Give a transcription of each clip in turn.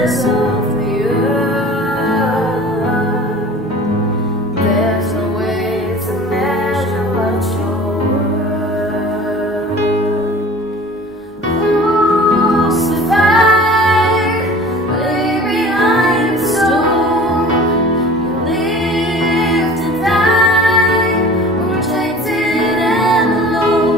precious.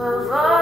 my voice.